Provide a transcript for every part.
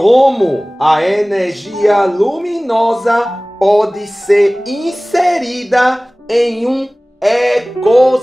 como a energia luminosa pode ser inserida em um ecossistema?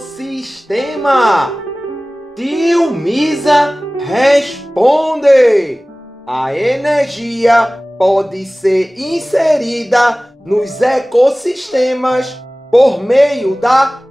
Tio Misa responde: a energia pode ser inserida nos ecossistemas por meio da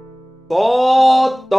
fotossíntese.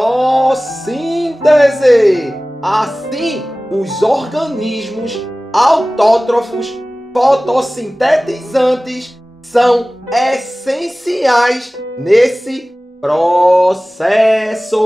Assim, os organismos autótrofos fotossintetizantes são essenciais nesse processo.